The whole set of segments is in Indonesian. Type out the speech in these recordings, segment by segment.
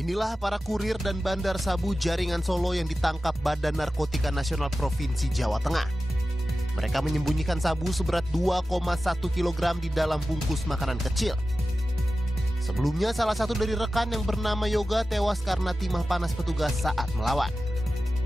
Inilah para kurir dan bandar sabu jaringan Solo yang ditangkap Badan Narkotika Nasional Provinsi Jawa Tengah. Mereka menyembunyikan sabu seberat 2,1 kg di dalam bungkus makanan kecil. Sebelumnya salah satu dari rekan yang bernama Yoga tewas karena timah panas petugas saat melawan.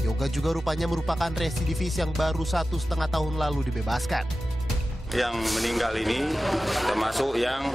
Yoga juga rupanya merupakan residivis yang baru satu setengah tahun lalu dibebaskan. Yang meninggal ini termasuk yang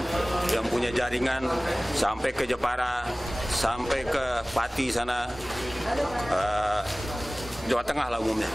yang punya jaringan sampai ke Jepara, sampai ke Pati sana, uh, Jawa Tengah lah umumnya.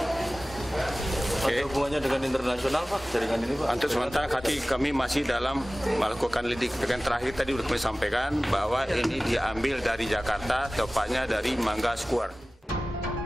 Oke. Ada hubungannya dengan internasional Pak, jaringan ini Pak? Untuk sementara kami, kami masih dalam melakukan lidik. Dengan terakhir tadi sudah kami sampaikan bahwa ini diambil dari Jakarta, tepatnya dari Mangga Square.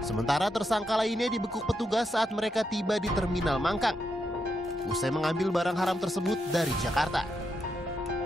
Sementara tersangka lainnya dibekuk petugas saat mereka tiba di Terminal Mangkang. Usai mengambil barang haram tersebut dari Jakarta.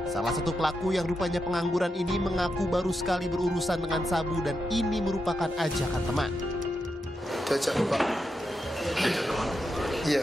Salah satu pelaku yang rupanya pengangguran ini mengaku baru sekali berurusan dengan sabu dan ini merupakan ajakan teman. Diajak Pak. Diajak teman? Iya.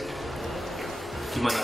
Gimana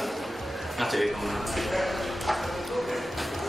ngajakin teman?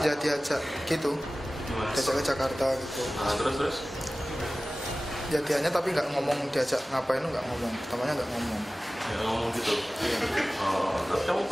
Ya diajak gitu. Gimana? Diajak ke Jakarta gitu. Nah, terus terus? Ya dianya tapi nggak ngomong diajak ngapain lu nggak ngomong. Pertamanya nggak. Ya ngomong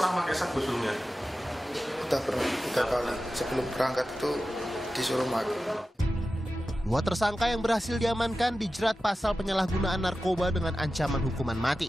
pernah pakai sabu sebelumnya? Udah pernah tiga kali. Sebelum berangkat itu disuruh makan. Dua tersangka yang berhasil diamankan dijerat pasal penyalahgunaan narkoba dengan ancaman hukuman mati.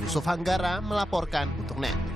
Yusuf Hanggara melaporkan untuk NET.